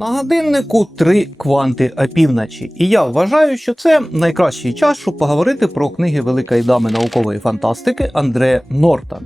На годиннику три кванти опівночі, і я вважаю, що це найкращий час, щоб поговорити про книги великої дами наукової фантастики Андре Нортон.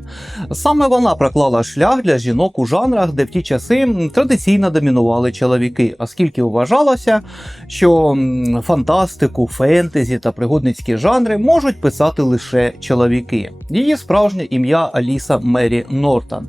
Саме вона проклала шлях для жінок у жанрах, де в ті часи традиційно домінували чоловіки, оскільки вважалося, що фантастику, фентезі та пригодницькі жанри можуть писати лише чоловіки. Її справжнє ім'я Аліса Мері Нортон.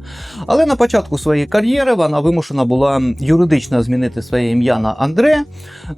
Але на початку своєї кар'єри вона вимушена була юридично змінити своє ім'я на Андре,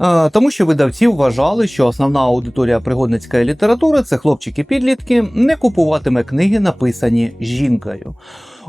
е, тому що видавці вважали, що основна аудиторія пригодницької літератури це хлопчики-підлітки, не купуватиме книги, написані жінкою.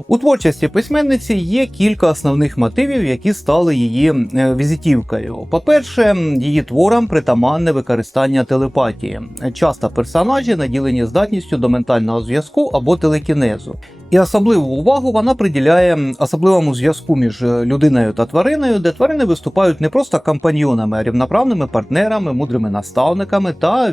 У творчості письменниці є кілька основних мотивів, які стали її е, візитівкою. По-перше, її творам притаманне використання телепатії. Часто персонажі наділені здатністю до ментального зв'язку або телекінезу. І особливу увагу вона приділяє особливому зв'язку між людиною та твариною, де тварини виступають не просто компаньйонами, а рівноправними партнерами, мудрими наставниками та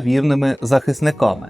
вірними захисниками.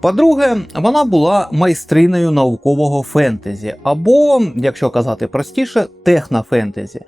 По-друге, вона була майстринею наукового фентезі, або, якщо казати простіше, технофентезі,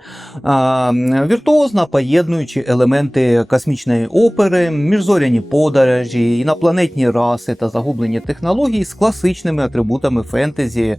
віртуозно поєднуючи елементи космічної опери, міжзоряні подорожі, інопланетні раси та загублені технології з класичними атрибутами фентезі,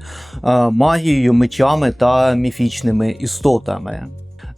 магією, мечами та міфічними істотами.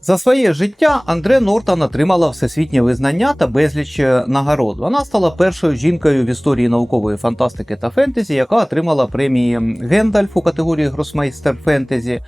За своє життя Андре Нортон отримала всесвітнє визнання та безліч е, нагород. Вона стала першою жінкою в історії наукової фантастики та фентезі, яка отримала премії Гендальф у категорії Гросмейстер фентезі, е,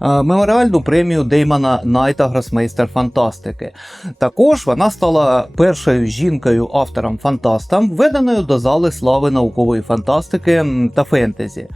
меморіальну премію Деймана Найта Гросмейстер фантастики. Також вона стала першою жінкою автором фантастам, введеною до зали слави наукової фантастики та фентезі.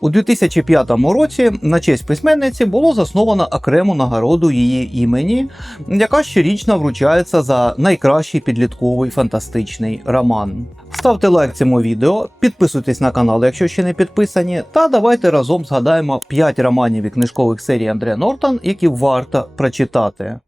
У 2005 році на честь письменниці було засновано окрему нагороду її імені, яка щорічно вручається за найкращий підлітковий фантастичний роман. Ставте лайк цьому відео, підписуйтесь на канал, якщо ще не підписані, та давайте разом згадаємо 5 романів і книжкових серій Андре Нортон, які варто прочитати.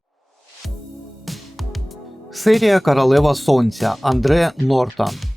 Серія Королева Сонця Андре Нортон.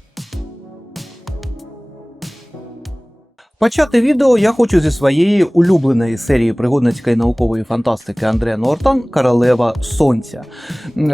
Почати відео я хочу зі своєї улюбленої серії пригодницької наукової фантастики Андре Нортон Королева Сонця.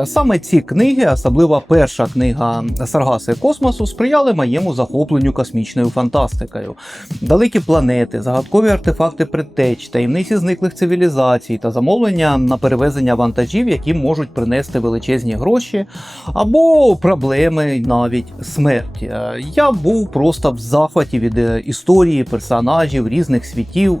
Саме ці книги, особливо перша книга Саргаси космосу, сприяли моєму захопленню космічною фантастикою. Далекі планети, загадкові артефакти предтеч, таємниці зниклих цивілізацій та замовлення на перевезення вантажів, які можуть принести величезні гроші, або проблеми, навіть смерть. Е, Я був просто в захваті від е, історії, персонажів, різних світів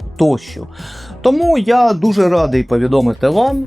тощо. Тому я дуже радий повідомити вам,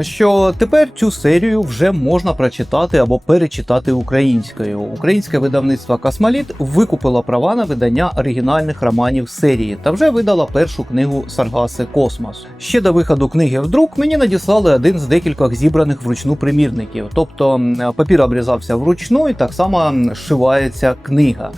що тепер цю серію вже можна прочитати або перечитати українською. Українське видавництво Космоліт викупило права на видання оригінальних романів серії та вже видала першу книгу Саргаси Космос. Ще до виходу книги в друк мені надіслали один з декількох зібраних вручну примірників. Тобто папір обрізався вручну і так само м, зшивається книга.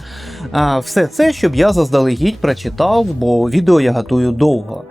Все це, щоб я заздалегідь прочитав, бо відео я готую довго.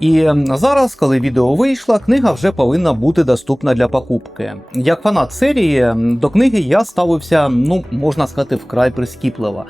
І зараз, коли відео вийшло, книга вже повинна бути доступна для покупки. Як фанат серії, до книги я ставився, ну можна сказати, вкрай прискіпливо.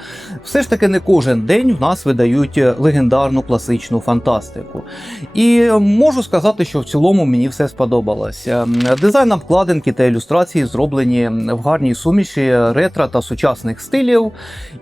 Все ж таки, не кожен день в нас видають легендарну класичну фантастику. І можу сказати, що в цілому мені все сподобалось. Ем, Дизайн обкладинки та ілюстрації зроблені в гарній суміші ретро та сучасних стилів.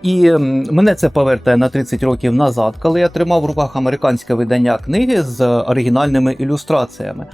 І мене це повертає на 30 років назад, коли я тримав в руках американське видання книги з оригінальними ілюстраціями.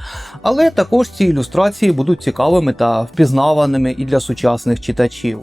Але також ці ілюстрації будуть цікавими та впізнаваними і для сучасних читачів.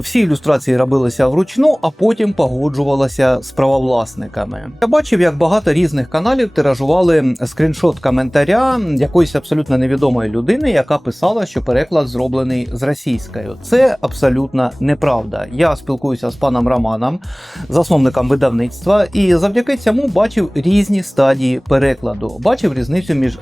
Всі ілюстрації робилися вручну, а потім погоджувалися з правовласниками. Я бачив, як багато різних каналів тиражували скріншот коментаря якоїсь абсолютно невідомої людини, яка писала, що переклад зроблений з російською. Це абсолютно неправда. Я спілкуюся з паном Романом, засновником видавництва, і завдяки цьому бачив різні стадії перекладу. Бачив різницю між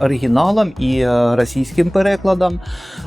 оригіналом і е, російським перекладом.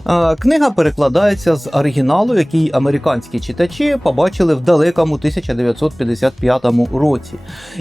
Е, Книга перекладається з оригіналу, який американські читачі побачили в далекому 1955 році.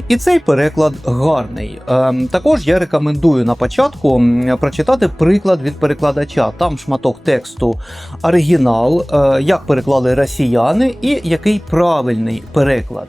І цей переклад гарний. Е, Також я рекомендую на початку прочитати приклад від перекладача. Там шматок тексту оригінал, е, як переклали росіяни, і який правильний переклад.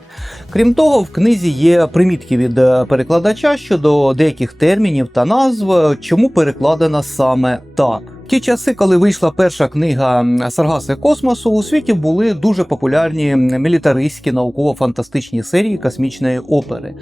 Крім того, в книзі є примітки від е, перекладача, щодо деяких термінів та назв, чому перекладена саме так. Ті часи, коли вийшла перша книга Саргаси космосу, у світі були дуже популярні мілітаристські науково-фантастичні серії космічної опери.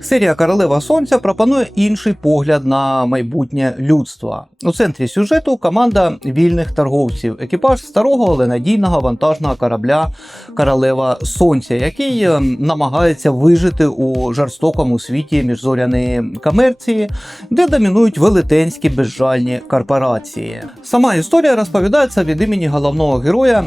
Серія Королева Сонця пропонує інший погляд на майбутнє людства. У центрі сюжету команда вільних торговців, екіпаж старого, але надійного вантажного корабля Королева Сонця, який намагається вижити у жорстокому світі міжзоряної комерції, де домінують велетенські безжальні корпорації. Сама історія розповідається від імені головного героя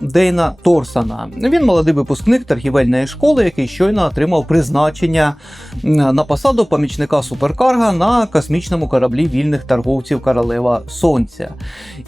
Дейна Торсона. Він молодий випускник торгівельної школи, який щойно отримав призначення на посаду помічника суперкарга на космічному кораблі вільних торговців Королева Сонця.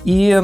І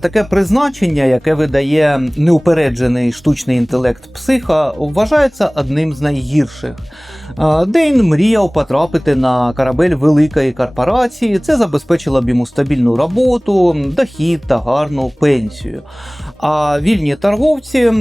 таке призначення, яке видає неупереджений штучний інтелект психа, вважається одним з найгірших. Дейн мріяв потрапити на корабель великої корпорації. Це забезпечило б йому стабільну роботу, дохід та гарну пенсію. А вільні торговці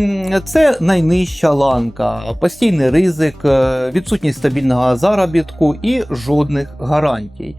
це найнижча ланка, постійний ризик, е, відсутність стабільного заробітку і жодних гарантій.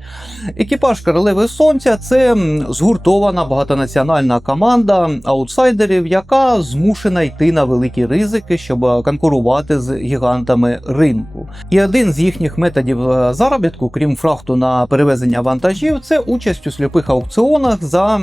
Екіпаж королеви сонця це згуртована багатонаціональна команда аутсайдерів, яка змушена йти на великі ризики, щоб конкурувати з гігантами ринку. І один з їхніх методів е, заробітку, крім фрахту на перевезення вантажів, це участь у сліпих аукціонах за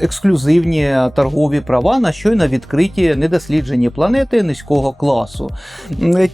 ексклюзивні торгові права на щойно відкриті недосліджені планети низького класу,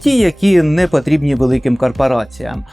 ті, які не потрібні великим корпораціям.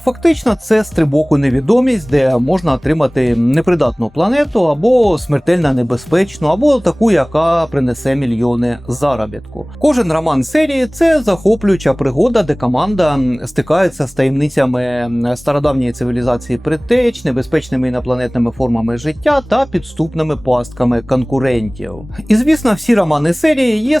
Фактично, це стрибок у невідомість, де можна отримати непридатну планету або смертельно небезпечну, або таку, яка принесе мільйони заробітку. Кожен роман серії це захоплююча пригода, де команда стикається з таємницями стародавньої цивілізації предтеч, небезпечними інопланетними формами життя та підступними пастками конкурентів. І звісно, всі романи серії є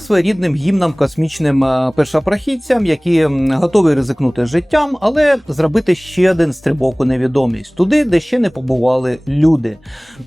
своєрідним гімном космічним е, першопрохідцям, які готові ризикнути життям, але зробити ще один стрибок у невідомість, туди, де ще не побували люди.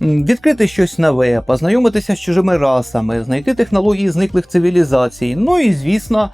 Відкрити щось нове, познайомитися з чужими расами, знайти технології зниклих цивілізацій. Ну і звісно,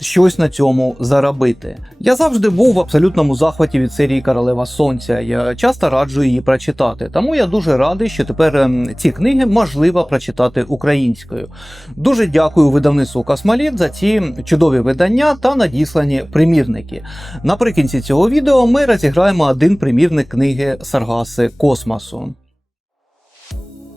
щось на цьому заробити. Я завжди був в абсолютному захваті від серії Королева Сонця. Я часто раджу її прочитати. Тому я дуже радий, що тепер ем, ці книги можливо прочитати українською. Дуже дякую видавництву Космоліт за ці чудові видання та надіслані примірники. Наприкінці цього відео ми розіграємо один примірник книги Саргаси Космосу.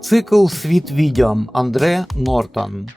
Цикл Світ відьом Андре Нортон.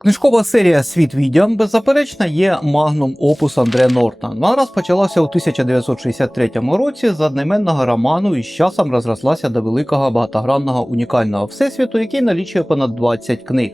Книжкова серія Світ відьом беззаперечно є магнум опус Андре Нортон. Вона розпочалася у 1963 році з одноіменного роману і з часом розрослася до великого багатогранного унікального всесвіту, який налічує понад 20 книг.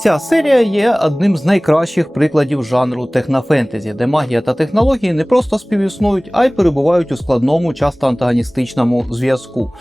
Ця серія є одним з найкращих прикладів жанру технофентезі, де магія та технології не просто співіснують, а й перебувають у складному, часто антагоністичному зв'язку.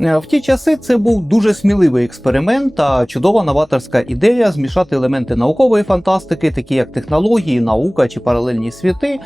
Е, В ті часи це був дуже сміливий експеримент та чудова новаторська ідея змішати елементи наукової фантастики, такі як технології, наука чи паралельні світи,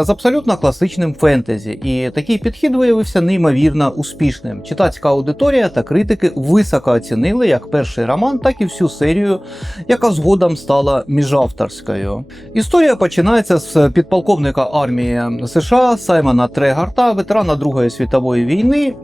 з абсолютно класичним фентезі. І такий підхід виявився неймовірно успішним. Читацька аудиторія та критики високо оцінили як перший роман, так і всю серію яка згодом стала міжавторською. Історія починається з підполковника армії США Саймона Трегарта, ветерана Другої світової війни.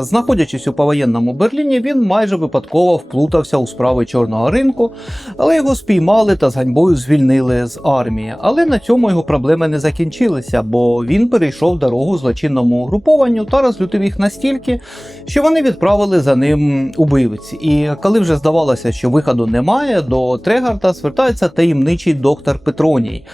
Знаходячись у повоєнному Берліні, він майже випадково вплутався у справи чорного ринку, але його спіймали та з ганьбою звільнили з армії. Але на цьому його проблеми не закінчилися, бо він перейшов дорогу злочинному угрупованню та розлютив їх настільки, що вони відправили за ним убивць. І коли вже здавалося, що виходу немає, до Трегарта звертається таємничий доктор Петроній.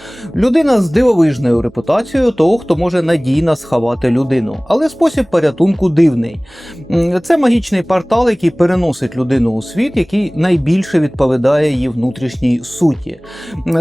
Людина з дивовижною репутацією того, хто може надійно сховати людину. Але спосіб порятунку дивний. Це магічний портал, який переносить людину у світ, який найбільше відповідає її внутрішній суті.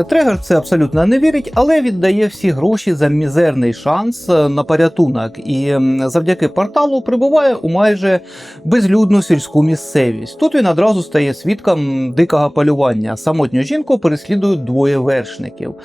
Трегард це абсолютно не вірить, але віддає всі гроші за мізерний шанс е, на порятунок. І завдяки порталу прибуває у майже безлюдну сільську місцевість. Тут він одразу стає свідком дикого полювання самотню жінку переслідують двоє вершників.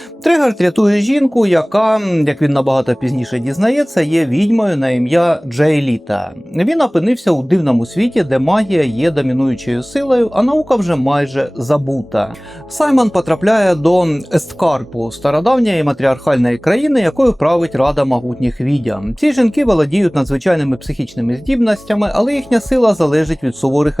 Тригерт рятує жінку, яка, як він набагато пізніше дізнається, є відьмою на ім'я Джейліта. Він опинився у дивному світі, де магія є домінуючою силою, а наука вже майже забута. Саймон потрапляє до Есткарпу, стародавньої матріархальної країни, якою править рада могутніх відьам. Ці жінки володіють надзвичайними психічними здібностями, але їхня сила залежить від суворих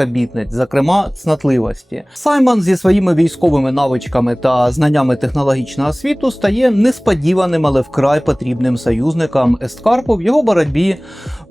обітниць, зокрема цнотливості. Саймон зі своїми військовими навичками та знаннями технологічного світу стає несподіваним, але вкрай потрібним союзником Есткарпу в його боротьбі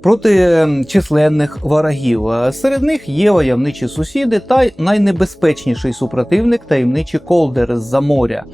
проти численних ворогів. Серед них є войовничі сусіди та найнебезпечніший супротивник таємничі колдери з-за моря.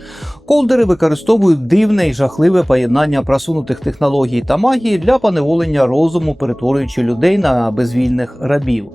Колдери використовують дивне і жахливе поєднання просунутих технологій та магії для поневолення розуму, перетворюючи людей на безвільних рабів.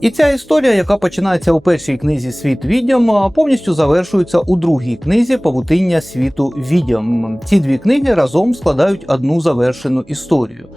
І ця історія, яка починається у першій книзі Світ відьом, повністю завершується у другій книзі Павутиння світу відьом. Ці дві книги разом складають одну завершену історію.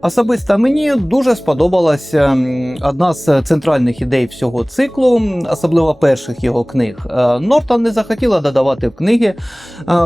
Особисто мені дуже сподобалася одна з центральних ідей всього циклу, особливо перших його книг. Е, Нортон не захотіла додавати в книги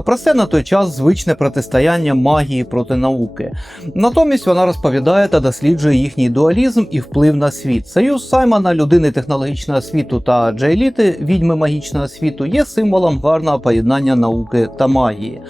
просте на той час звичне протистояння магії проти науки. Натомість вона розповідає та досліджує їхній дуалізм і вплив на світ. Союз Саймона, людини технологічного світу та Джейліти, відьми магічного світу, є символом гарного поєднання науки та магії.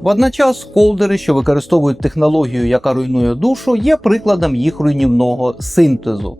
Водночас колдери, що використовують технологію, яка руйнує душу, є прикладом їх руйнівного синтезу.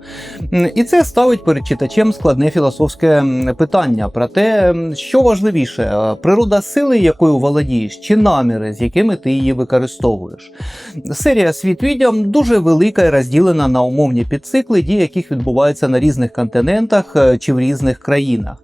І це ставить перед читачем складне філософське питання про те, що важливіше: е, природа сили, якою володієш, чи наміри, з якими ти її використовуєш. Серія світ відьом дуже велика і розділена на умовні підцикли, дії яких відбуваються на різних континентах е, чи в різних країнах.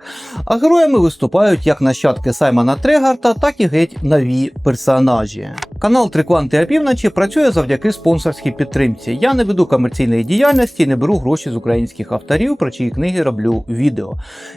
А героями виступають як нащадки Саймона Трегарта, так і геть нові персонажі. Канал Трикванти опівночі працює завдяки спонсорській підтримці. Я не веду комерційної діяльності і не беру гроші з українських авторів, про чиї книги роблю відео.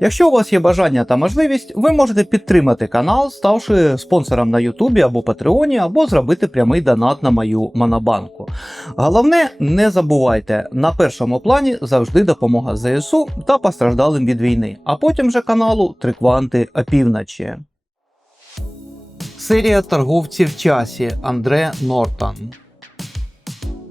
Якщо у вас є бажання та можливість, ви можете підтримати канал, ставши спонсором на Ютубі або Патреоні, або зробити прямий донат на мою монобанку. Головне, не забувайте, на першому плані завжди допомога ЗСУ та постраждалим від війни, а потім же каналу Трикванти опівночі. Серія торговців часі Андре Нортон.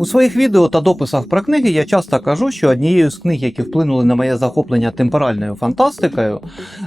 У своїх відео та дописах про книги я часто кажу, що однією з книг, які вплинули на моє захоплення темпоральною фантастикою,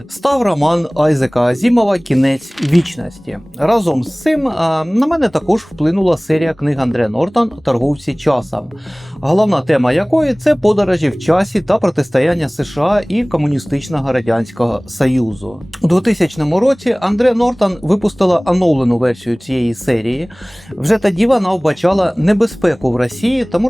став роман Айзека Азімова Кінець вічності. Разом з цим на мене також вплинула серія книг Андре Нортон Торговці часом, головна тема якої це подорожі в часі та протистояння США і комуністичного радянського союзу. У 2000 році Андре Нортон випустила оновлену версію цієї серії. Вже тоді вона вбачала небезпеку в Росії, тому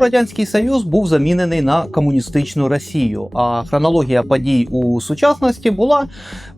радянський союз був замінений на комуністичну Росію. А хронологія подій у сучасності була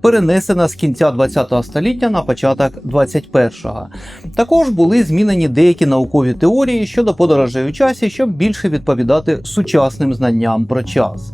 перенесена з кінця 20 століття на початок 21-го. Також були змінені деякі наукові теорії щодо подорожей у часі, щоб більше відповідати сучасним знанням про час.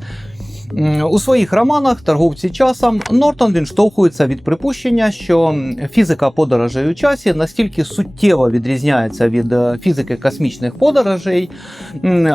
У своїх романах Торговці часом Нортон відштовхується від припущення, що фізика подорожей у часі настільки суттєво відрізняється від е, фізики космічних подорожей,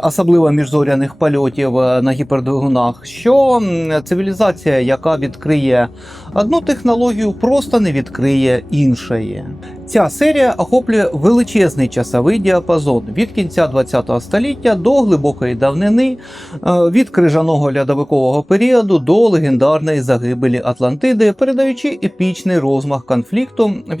особливо міжзоряних польотів е, на гіпердвигунах, що цивілізація, яка відкриє одну технологію, просто не відкриє іншої. Ця серія охоплює величезний часовий діапазон від кінця ХХ століття до глибокої давнини, е, від крижаного льодовикового періоду до легендарної загибелі Атлантиди, передаючи епічний розмах конфлікту, в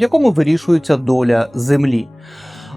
якому вирішується доля Землі.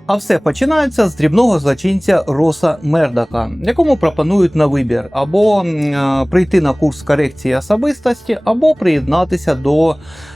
А все починається з дрібного злочинця Роса Мердака, якому пропонують на вибір або е, прийти на курс корекції особистості, або приєднатися до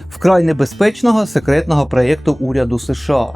вкрай небезпечного секретного проєкту уряду США.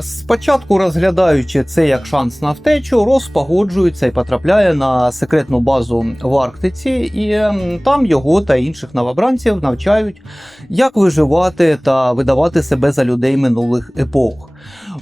Спочатку розглядаючи це як шанс на втечу, Рос погоджується і потрапляє на секретну базу в Арктиці, і там його та інших новобранців навчають, як виживати та видавати себе за людей минулих епох.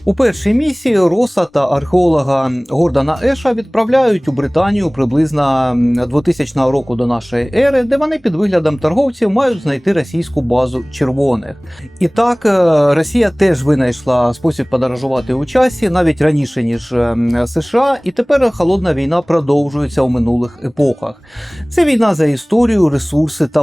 У першій місії Роса та археолога Гордона Еша відправляють у Британію приблизно 2000 року до нашої ери, де вони під виглядом торговців мають знайти російську базу червоних. І так, е, Росія теж винайшла спосіб подорожувати у часі навіть раніше ніж е, США, і тепер холодна війна продовжується у минулих епохах. Це війна за історію, ресурси та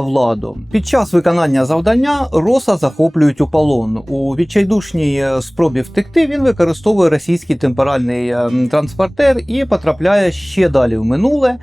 владу. Під час виконання завдання Роса захоплюють у полон. У відчайдушній е, спробі втекти він використовує російський темпоральний е, транспортер і потрапляє ще далі в минуле,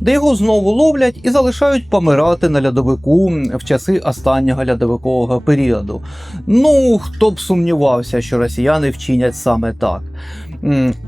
де його знову ловлять і залишають помирати на льодовику в часи останнього льодовикового періоду. Ну, хто б сумнівався, що росіяни вчинять саме так.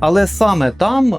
Але саме там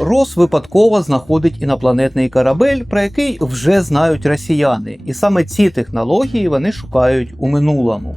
Рос випадково знаходить інопланетний корабель, про який вже знають росіяни. І саме ці технології вони шукають у минулому.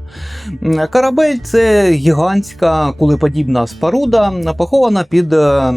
Корабель це гігантська кулеподібна споруда, похована під е,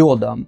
льодом.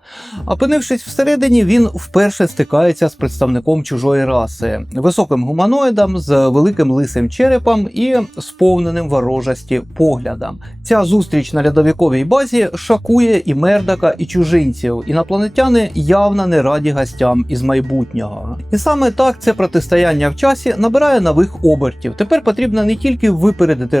Опинившись всередині, він вперше стикається з представником чужої раси, високим гуманоїдом з великим лисим черепом і сповненим ворожості поглядом. Ця зустріч на льодовиковій базі шокує і мердака, і чужинців. Інопланетяни явно не раді гостям із майбутнього. І саме так це протистояння в часі набирає нових обертів. Тепер потрібно не тільки випередити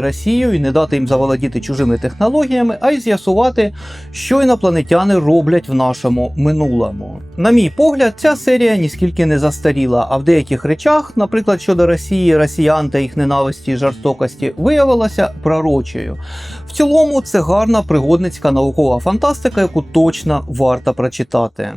Росію і не дати їм заволодіти чужими технологіями, а й з'ясувати, що інопланетяни роблять в нашому минулому. На мій погляд, ця серія ніскільки не застаріла, а в деяких речах, наприклад, щодо Росії, росіян та їх ненависті і жорстокості, виявилася пророчою. В цілому, це гарна пригодницька наукова фантастика, яку точно варто прочитати.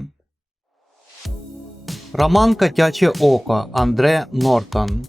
Роман Котяче Око Андре Нортон.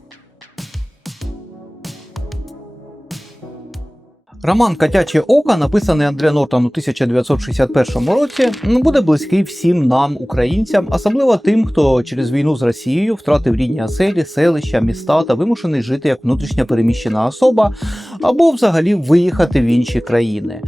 Роман Котяче Око, написаний Андре Нортон у 1961 році, ну, буде близький всім нам, українцям, особливо тим, хто через війну з Росією втратив рідні оселі, селища, міста та вимушений жити як внутрішньо переміщена особа, або взагалі виїхати в інші країни.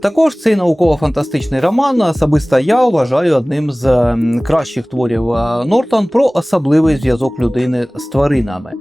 Також цей науково-фантастичний роман особисто я вважаю одним з кращих творів е, Нортон про особливий зв'язок людини з тваринами.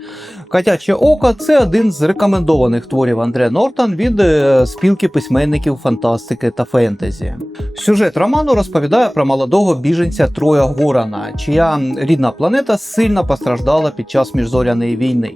Котяче око це один з рекомендованих творів Андре Нортон від е, спілки письменників фантастики та фентезі. Сюжет роману розповідає про молодого біженця Троя Горана, чия рідна планета сильно постраждала під час міжзоряної війни.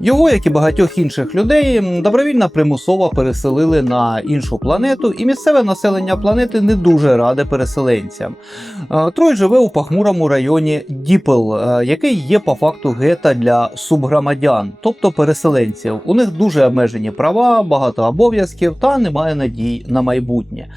Його, як і багатьох інших людей, добровільно примусово переселили на іншу планету, і місцеве населення планети не дуже раде переселенцям. Е, Трой живе у похмурому районі Діпл, е, який є по факту гета для субгромадян, тобто переселенців. У них дуже обмежені права, багато обов'язків та немає надій на майбутнє.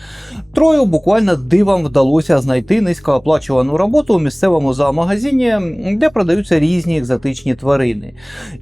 Трою буквально дивом вдалося знайти низькооплачувану роботу у місцевому зоомагазині, де продаються різні екзотичні тварини.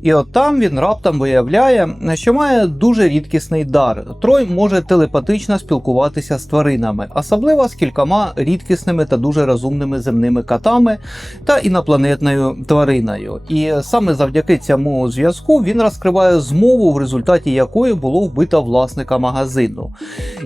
І от там він раптом виявляє, що має дуже рідкісний дар. Трой може телепатично спілкуватися з тваринами, особливо з кількома рідкісними та дуже розумними земними котами та інопланетною твариною. І саме завдяки цьому зв'язку він розкриває змову, в результаті якої було вбито власника магазину.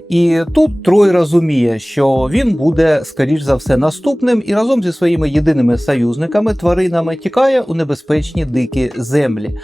І тут Трой розуміє, що він буде, скоріш за все, наступним і разом зі своїми єдиними союзниками, тваринами, тікає у небезпечні дикі землі.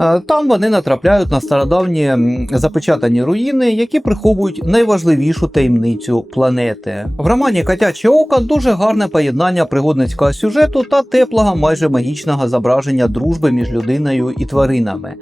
Е, Там вони натрапляють на стародавні запечатані руїни, які приховують найважливішу таємницю планети. В романі Котяче око дуже гарне поєднання пригодницького сюжету та теплого, майже магічного зображення дружби між людиною і тваринами.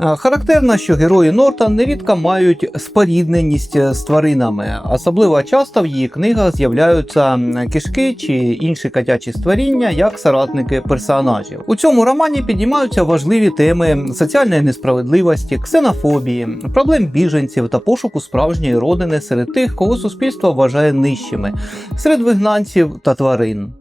Е, Характерно, що герої Норта нерідко мають спорідненість з тваринами. Особливо часто в її книгах з'являються кишки чи інші котячі створіння як соратники персонажів. У цьому романі підіймаються важливі теми соціальної несправедливості, ксенофобії, проблем біженців та пошуку справжньої родини серед тих, кого суспільство вважає нижчими, серед вигнанців та тварин.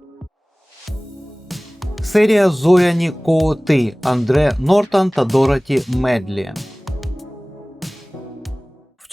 Серія Зоряні Кооти Андре Нортан та Дороті Медлі.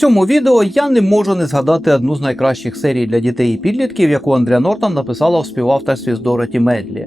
Цьому відео я не можу не згадати одну з найкращих серій для дітей і підлітків, яку Андрія Нортон написала в співавторстві з Дороті Медлі.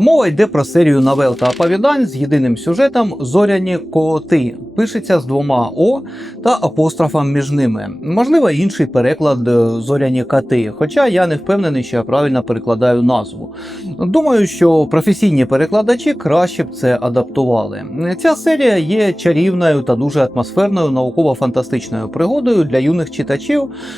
Мова йде про серію новел та оповідань з єдиним сюжетом Зоряні Кооти. Пишеться з двома О та апострофом між ними. Можливо, інший переклад е, Зоряні коти, хоча я не впевнений, що я правильно перекладаю назву. Думаю, що професійні перекладачі краще б це адаптували. Ця серія є чарівною та дуже атмосферною науково-фантастичною пригодою для юних читачів,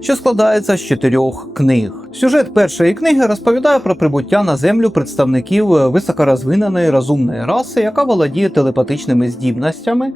що складається з чотирьох книг. Сюжет першої книги розповідає про прибуття на землю представників високорозвиненої розумної раси, яка володіє телепатичними здібностями,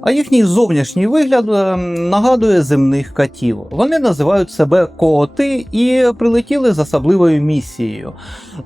а їхній зовнішній вигляд е, нагадує земних котів. Вони називають себе кооти і прилетіли з особливою місією.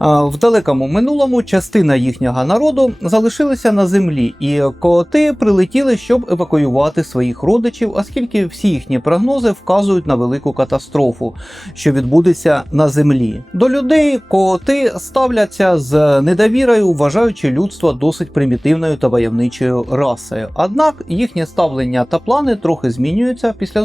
В далекому минулому частина їхнього народу залишилася на землі, і кооти прилетіли, щоб евакуювати своїх родичів, оскільки всі їхні прогнози вказують на велику катастрофу, що відбудеться на землі. До людей кооти ставляться з недовірою, вважаючи людство досить примітивною та войовничою расою. Однак їхнє ставлення та плани трохи змінюються після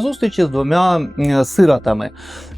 зустрічі з двома сиротами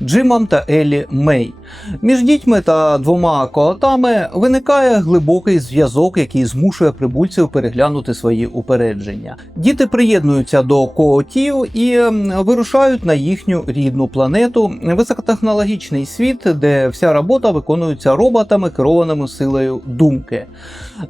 Джимом та Еллі Мей. Між дітьми та двома коотами виникає глибокий зв'язок, який змушує прибульців переглянути свої упередження. Діти приєднуються до коотів і вирушають на їхню рідну планету, високотехнологічний світ, де вся робота виконується роботами, керованими силою думки.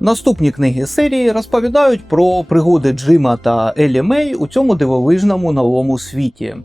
Наступні книги серії розповідають про пригоди Джима та Еллі Мей у цьому дивовижному новому світі.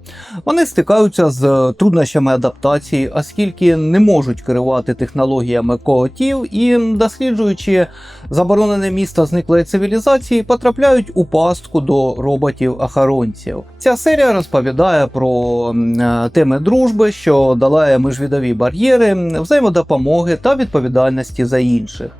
Вони стикаються з труднощами адаптації, оскільки не можуть керувати технологіями коотів і, досліджуючи заборонене місто зниклої цивілізації, потрапляють у пастку до роботів-охоронців. Ця серія розповідає про е, теми дружби, що долає міжвідові бар'єри, взаємодопомоги та відповідальності за інших.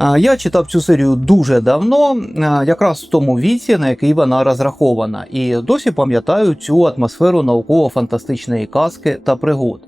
Е, Я читав цю серію дуже давно, е, якраз в тому віці, на який вона розрахована, і досі пам'ятаю цю атмосферу науково-фантастичної казки та пригод.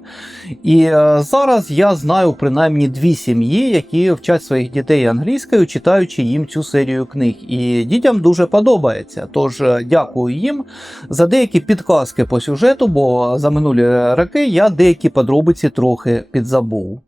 І зараз я знаю принаймні дві сім'ї, які вчать своїх дітей англійською, читаючи їм цю серію книг. І дітям дуже подобається. Тож дякую їм за деякі підказки по сюжету, бо за минулі роки я деякі подробиці трохи підзабув.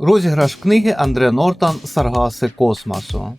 Розіграш книги Андре Нортан Саргаси космосу.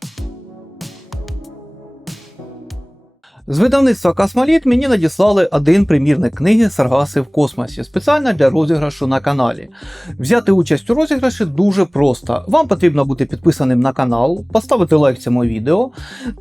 З видавництва Космоліт мені надіслали один примірник книги Саргаси в космосі спеціально для розіграшу на каналі. Взяти участь у розіграші дуже просто. Вам потрібно бути підписаним на канал, поставити лайк цьому відео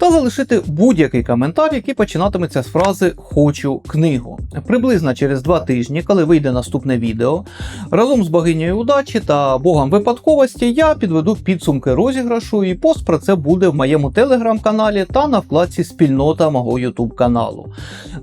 та залишити будь-який коментар, який починатиметься з фрази Хочу книгу. Приблизно через два тижні, коли вийде наступне відео, разом з богинею удачі та богом випадковості я підведу підсумки розіграшу, і пост про це буде в моєму телеграм-каналі та на вкладці Спільнота мого YouTube каналу.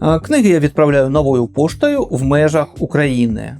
Е, Книги я відправляю новою поштою в межах України.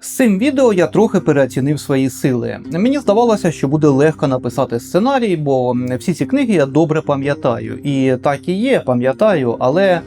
З цим відео я трохи переоцінив свої сили. Мені здавалося, що буде легко написати сценарій, бо всі ці книги я добре пам'ятаю. І так і є, пам'ятаю, але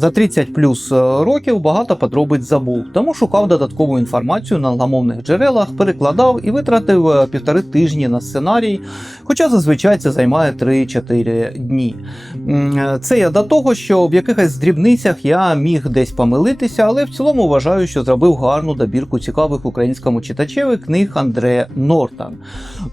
за 30 плюс років багато подробиць забув, тому шукав додаткову інформацію на англомовних джерелах, перекладав і витратив е, півтори тижні на сценарій, хоча зазвичай це займає 3-4 дні. Е, Це я до того, що в якихось дрібницях я міг десь помилитися, але в цілому вважаю, що зробив гарну добірку цікавих українському читачеві книг Андре Нортан.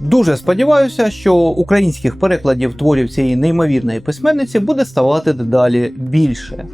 Дуже сподіваюся, що українських перекладів творів цієї неймовірної письменниці буде ставати дедалі більше.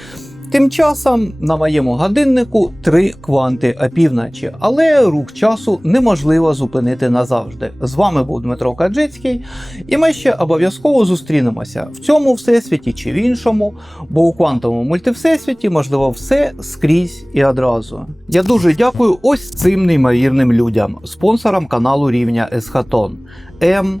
Тим часом на моєму годиннику три кванти опівночі, але рух часу неможливо зупинити назавжди. З вами був Дмитро Каджицький, і ми ще обов'язково зустрінемося в цьому всесвіті чи в іншому, бо у квантовому мультивсесвіті можливо все скрізь і одразу. Я дуже дякую ось цим неймовірним людям, спонсорам каналу Рівня Есхатон М,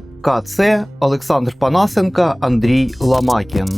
КЦ, Олександр Панасенка, Андрій Ламакін.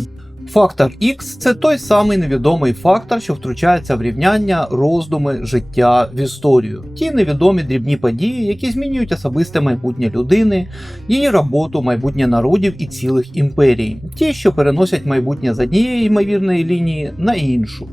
Фактор X це той самий невідомий фактор, що втручається в рівняння, роздуми, життя в історію. Ті невідомі дрібні події, які змінюють особисте майбутнє людини, її роботу, майбутнє народів і цілих імперій, ті, що переносять майбутнє з однієї ймовірної лінії на іншу.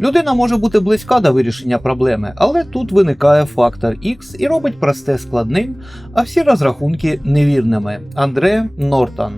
Людина може бути близька до вирішення проблеми, але тут виникає фактор X і робить просте складним, а всі розрахунки невірними. Андре Нортан